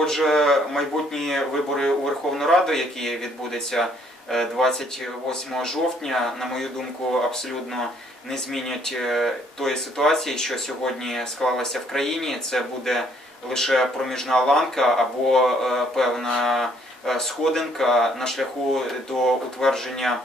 Отже, майбутні вибори у Верховну Раду, які відбудуться е, 28 жовтня, на мою думку, абсолютно не змінять е, тої ситуації, що сьогодні склалася в країні. Це буде лише проміжна ланка або е, певна е, сходинка на шляху до утвердження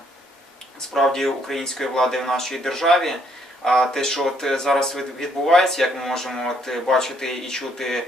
справді української влади в нашій державі. А те, що от е, зараз від- відбувається, як ми можемо от е, бачити і чути е,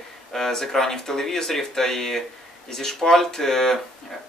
з екранів телевізорів та і зі шпальт е,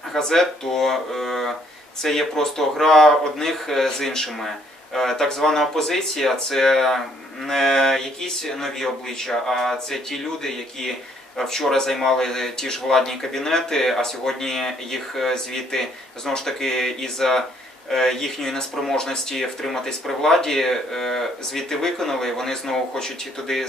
газет, то е, це є просто гра одних е, з іншими. Е, Так звана опозиція це не якісь нові обличчя, а це ті люди, які е, вчора займали ті ж владні кабінети, а сьогодні їх е, звідти знову ж таки із-за е, їхньої неспроможності втриматись при владі, е, звідти виконали, вони знову хочуть туди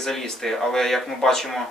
залізти. Але як ми бачимо, е,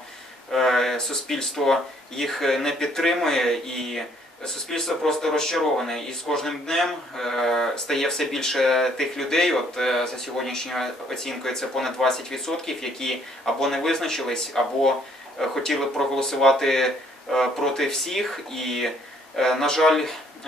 суспільство їх не підтримує і суспільство просто розчароване. І з кожним днем е, стає все більше тих людей. От е, за сьогоднішньою оцінкою це понад 20%, які або не визначились, або е, хотіли проголосувати е, проти всіх. І, е, на жаль,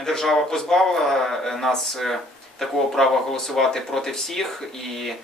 держава позбавила е, нас е, такого права голосувати проти всіх. І е,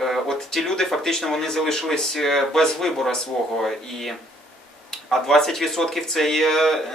Е, от ті люди фактично вони залишились е, без вибору свого. І, а 20% це є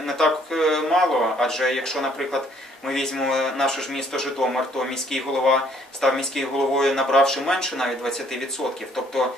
не так е, мало. Адже якщо, наприклад, ми візьмемо наше ж місто Житомир, то міський голова став міським головою, набравши менше навіть 20%. Тобто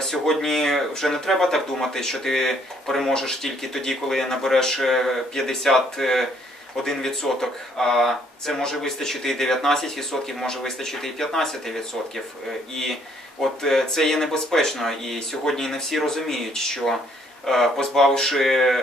сьогодні вже не треба так думати, що ти переможеш тільки тоді, коли набереш 50%. 1%, а це може вистачити і 19%, може вистачити і 15%. Е, і от е, це є небезпечно. І сьогодні не всі розуміють, що е, позбавивши,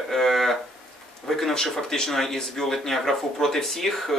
викинувши фактично із бюлетня графу проти всіх,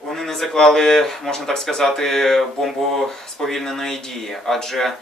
вони не заклали, можна так сказати, бомбу сповільненої дії. Адже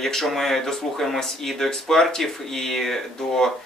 якщо ми дослухаємось і до експертів, і до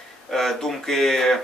думки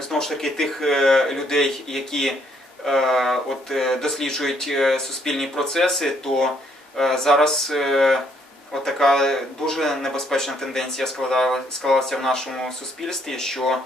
знову ж таки тих е, людей, які е, от, е, досліджують е, суспільні процеси, то е, зараз е, от така дуже небезпечна тенденція склалася в нашому суспільстві, що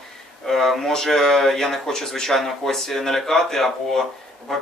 е, може я не хочу звичайно когось налякати або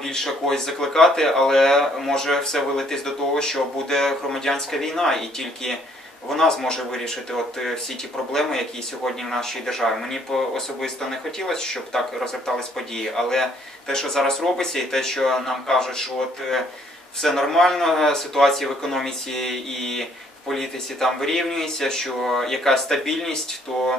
більше когось закликати, але може все вилитись до того, що буде громадянська війна, і тільки вона зможе вирішити от е, всі ті проблеми, які сьогодні в нашій державі. Мені особисто не хотілося, щоб так розгортались події, але те, що зараз робиться, і те, що нам кажуть, що от е, все нормально, ситуація в економіці і в політиці там вирівнюється, що якась стабільність, то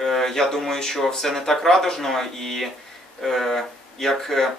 е, я думаю, що все не так радужно і е, як е,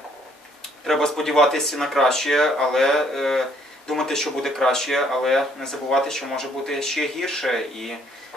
треба сподіватися на краще, але е, думати, що буде краще, але не забувати, що може бути ще гірше. І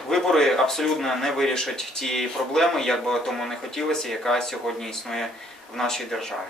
вибори абсолютно не вирішать ті проблеми, як би тому не хотілося, яка сьогодні існує в нашій державі.